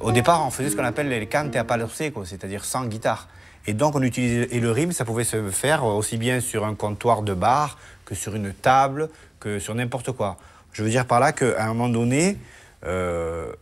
Au départ, on faisait ce qu'on appelle les cantes à palo c'est-à-dire sans guitare. Et donc, on utilisait. Et le rime, ça pouvait se faire aussi bien sur un comptoir de bar que sur une table, que sur n'importe quoi. Je veux dire par là qu'à un moment donné, euh,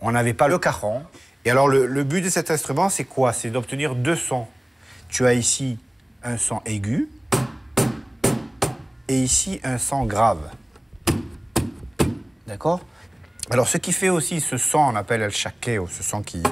on n'avait pas le cajon. Et alors, le but de cet instrument, c'est quoi? C'est d'obtenir deux sons. Tu as ici un son aigu et ici un son grave. D'accord? Alors, ce qui fait aussi ce son, on appelle el ou ce son qui,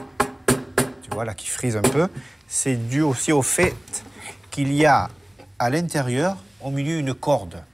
tu vois, là, qui frise un peu, c'est dû aussi au fait qu'il y a à l'intérieur, au milieu, une corde.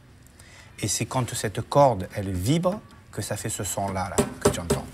Et c'est quand cette corde, elle vibre, que ça fait ce son-là, là, que tu entends.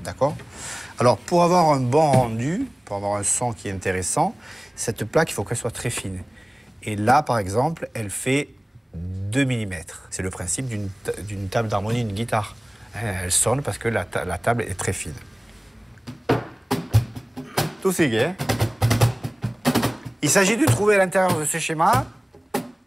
D'accord? Alors, pour avoir un bon rendu, pour avoir un son qui est intéressant, cette plaque, il faut qu'elle soit très fine. Et là, par exemple, elle fait 2 mm. C'est le principe d'une table d'harmonie, une guitare. Elle sonne parce que la, table est très fine. Tout sigue. Il s'agit de trouver à l'intérieur de ce schéma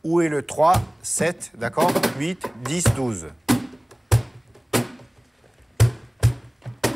où est le 3, 7, d'accord 8, 10, 12.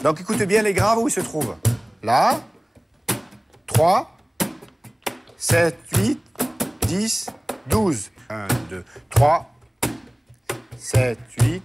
Donc écoutez bien les graves où ils se trouvent. Là, 3, 7, 8, 10, 12. 1, 2, 3, 7, 8,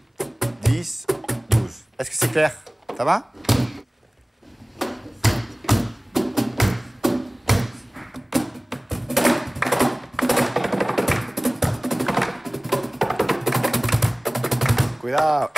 10, 12. Est-ce que c'est clair? Ça va?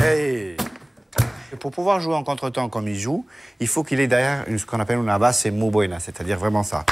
Hey pour pouvoir jouer en contretemps comme il joue, il faut qu'il ait derrière ce qu'on appelle une base muy buena, c'est-à-dire vraiment ça.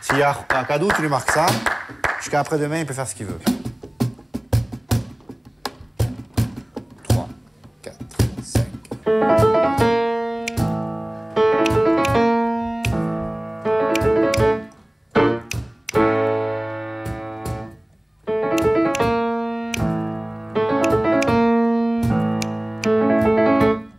S'il y a un cadeau, tu lui marques ça. Jusqu'à après-demain, il peut faire ce qu'il veut.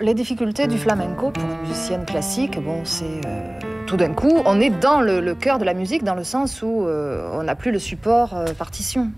Les difficultés du flamenco pour une musicienne classique, bon, c'est euh, tout d'un coup, on est dans le, cœur de la musique, dans le sens où euh, on n'a plus le support euh, partition.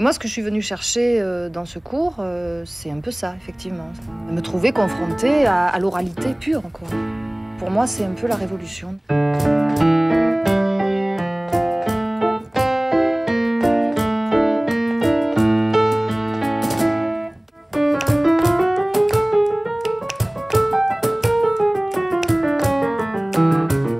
Et moi, ce que je suis venue chercher dans ce cours, c'est un peu ça, effectivement. Me trouver confrontée à, l'oralité pure, quoi. Pour moi, c'est un peu la révolution.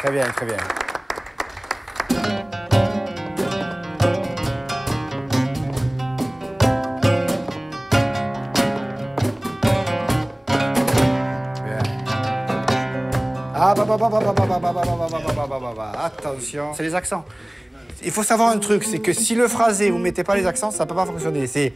Très bien, très bien. Attention, c'est les accents. Il faut savoir un truc, c'est que si le phrasé, vous mettez pas les accents, ça peut pas fonctionner. C'est...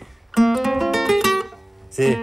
C'est...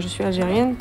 je suis algérienne,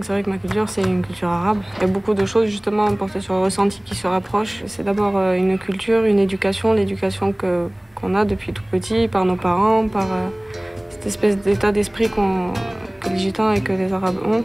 c'est vrai que ma culture, c'est une culture arabe. Il y a beaucoup de choses justement portées sur le ressenti qui se rapprochent. C'est d'abord euh, une culture, une éducation, l'éducation qu'on a depuis tout petit par nos parents, par euh, cette espèce d'état d'esprit que les gitans et que les arabes ont.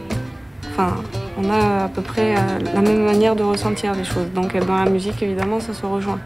Enfin, on a à peu près euh, la même manière de ressentir les choses. Donc dans la musique, évidemment, ça se rejoint.